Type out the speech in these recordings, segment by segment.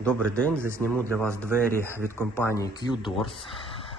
Добрий день. Засніму для вас двері від компанії Q-Doors.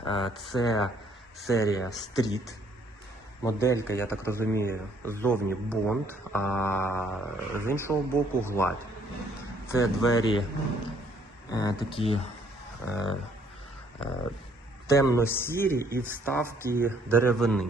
Е, Це серія Street. Моделька, я так розумію, ззовні Bond, а з іншого боку гладь. Це двері е, такі е, е, темно-сірі і вставки деревини.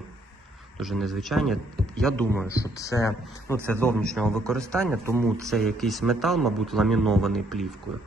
Дуже незвичайні. Я думаю, що це, ну, це зовнішнього використання, тому це якийсь метал, мабуть, ламінований плівкою.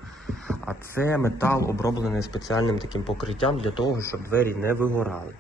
А це метал оброблений спеціальним таким покриттям для того, щоб двері не вигорали.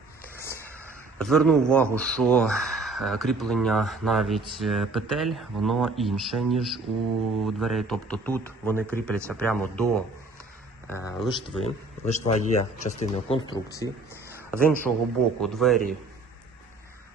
Зверну увагу, що е, кріплення навіть е, петель, воно інше, ніж у дверей. Тобто тут вони кріпляться прямо до е, лиштви. Лиштва є частиною конструкції. З іншого боку, двері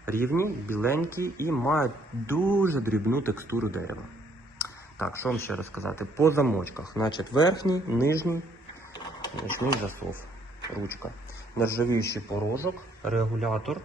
рівні, біленькі і мають дуже дрібну текстуру дерева. Так, що вам ще розказати? По замочках, значить, верхній, нижній, нижній засов, ручка. Нержавіючий порожок, регулятор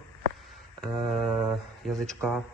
е- язичка.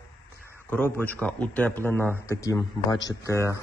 Коробочка утеплена таким, бачите,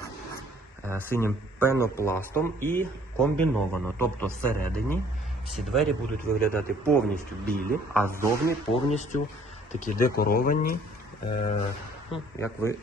е, синім пенопластом і комбіновано. Тобто всередині всі двері будуть виглядати повністю білі, а ззовні повністю такі декоровані, е, ну, як ви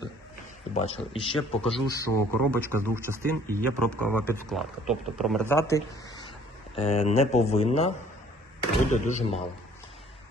бачили. І ще покажу, що коробочка з двох частин і є пробкова підкладка. Тобто промерзати е, не повинна, буде дуже мало.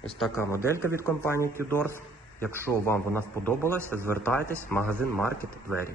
Ось така моделька від компанії Tudors. Якщо вам вона сподобалася, звертайтесь в магазин Маркет Двері.